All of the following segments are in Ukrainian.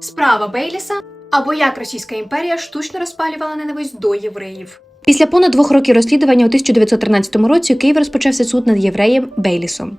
Справа Бейліса або як Російська імперія штучно розпалювала ненависть до євреїв. Після понад двох років розслідування у 1913 році у Києві розпочався суд над євреєм Бейлісом.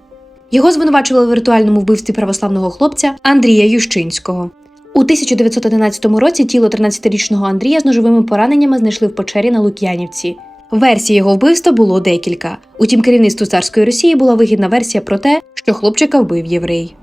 Його звинувачували в ритуальному вбивстві православного хлопця Андрія Ющинського. У 1911 році тіло 13-річного Андрія з ножовими пораненнями знайшли в печері на Лук'янівці. Версій його вбивства було декілька. Утім, керівництву царської Росії була вигідна версія про те, що хлопчика вбив єврей.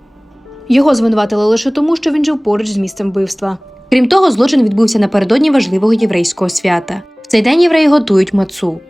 Його звинуватили лише тому, що він жив поруч з місцем вбивства. Крім того, злочин відбувся напередодні важливого єврейського свята. В цей день євреї готують мацу.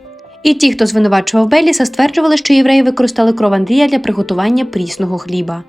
І ті, хто звинувачував Беліса, стверджували, що євреї використали кров Андрія для приготування прісного хліба.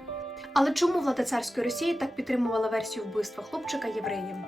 Але чому влада царської Росії так підтримувала версію вбивства хлопчика євреєм?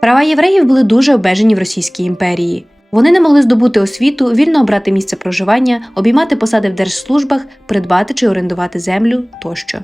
Права євреїв були дуже обмежені в Російській імперії. Вони не могли здобути освіту, вільно обрати місце проживання, обіймати посади в держслужбах, придбати чи орендувати землю тощо.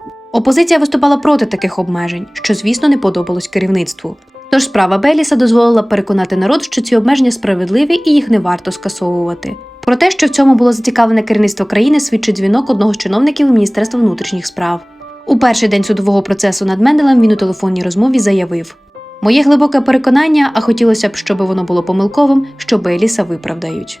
Опозиція виступала проти таких обмежень, що, звісно, не подобалось керівництву. Тож справа Беліса дозволила переконати народ, що ці обмеження справедливі і їх не варто скасовувати. Про те, що в цьому було зацікавлене керівництво країни, свідчить дзвінок одного з чиновників Міністерства внутрішніх справ. У перший день судового процесу над Менделем він у телефонній розмові заявив: Моє глибоке переконання, а хотілося б, щоб воно було помилковим, що Бейліса виправдають.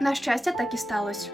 На щастя, так і сталося.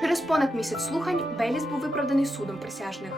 Через понад місяць слухань Бейліс був виправданий судом присяжних.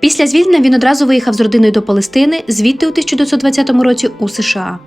Після звільнення він одразу виїхав з родиною до Палестини, звідти у 1920 році у США.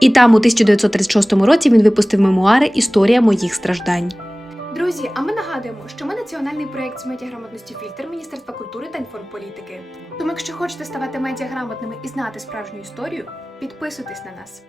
І там, у 1936 році, він випустив мемуари Історія моїх страждань. Друзі, а ми нагадуємо, що ми національний проєкт з медіаграмотності фільтр Міністерства культури та інформполітики. Тому, якщо хочете ставати медіаграмотними і знати справжню історію, підписуйтесь на нас.